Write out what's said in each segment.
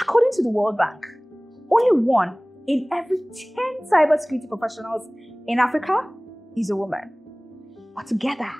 According to the World Bank, only one in every 10 cybersecurity professionals in Africa is a woman. But together,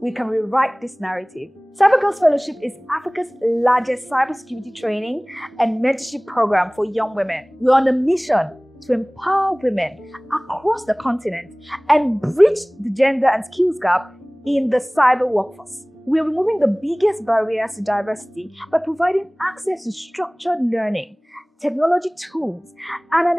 we can rewrite this narrative. CyberGirls Fellowship is Africa's largest cybersecurity training and mentorship program for young women. We're on a mission to empower women across the continent and bridge the gender and skills gap in the cyber workforce. We are removing the biggest barriers to diversity by providing access to structured learning, technology tools, and an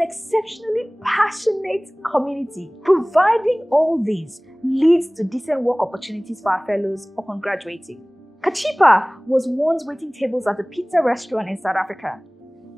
exceptionally passionate community. Providing all these leads to decent work opportunities for our fellows upon graduating. Kachipa was once waiting tables at a pizza restaurant in South Africa.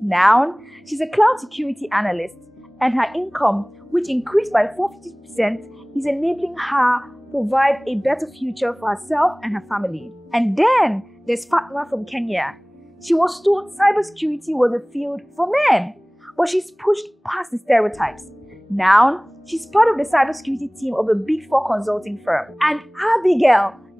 Now, she's a cloud security analyst, and her income, which increased by 450%, is enabling her provide a better future for herself and her family. And then there's Fatma from Kenya. She was told cybersecurity was a field for men, but she's pushed past the stereotypes. Now, she's part of the cybersecurity team of a big four consulting firm. And Abigail,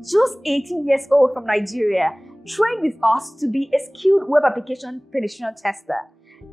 just 18 years old from Nigeria, trained with us to be a skilled web application penetration tester.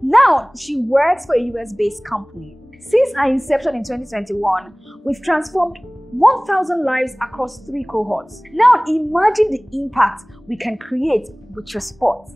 Now, she works for a US based company. Since our inception in 2021, we've transformed 1,000 lives across three cohorts. Now imagine the impact we can create with your sport.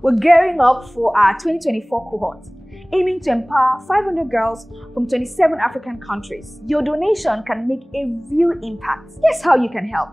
We're gearing up for our 2024 cohort, aiming to empower 500 girls from 27 African countries. Your donation can make a real impact. Here's how you can help.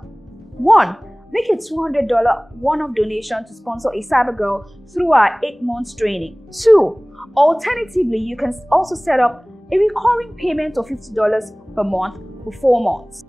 One, make a $200 one-off donation to sponsor a cyber girl through our 8 months training. Two, alternatively, you can also set up a recurring payment of $50 per month months.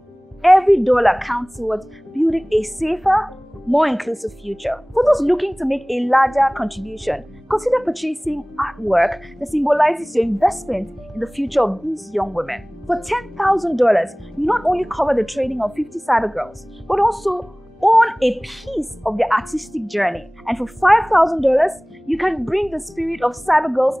Every dollar counts towards building a safer, more inclusive future. For those looking to make a larger contribution, consider purchasing artwork that symbolizes your investment in the future of these young women. For $10,000, you not only cover the training of 50 cyber girls, but also own a piece of their artistic journey. And for $5,000, you can bring the spirit of cyber girls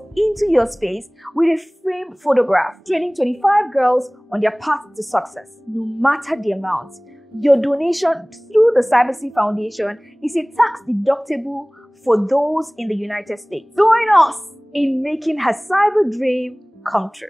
into your space with a framed photograph, training 25 girls on their path to success. No matter the amount, your donation through the CyberSafe Foundation is a tax deductible for those in the United States. Join us in making her cyber dream come true.